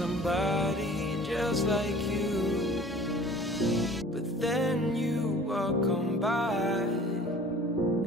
somebody just like you. But then you walk on by,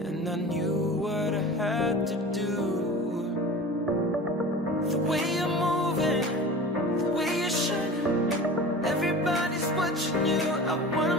and I knew what I had to do. The way you're moving, the way you're shining, everybody's watching you. I wanna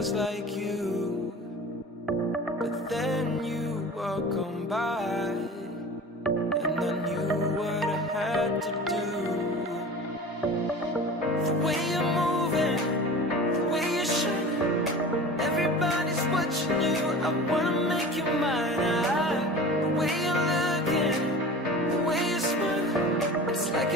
just like you. But then you walk on by, and I knew what I had to do. The way you're moving, the way you're shining, everybody's watching you. I wanna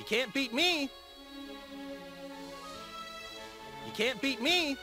You can't beat me. You can't beat me.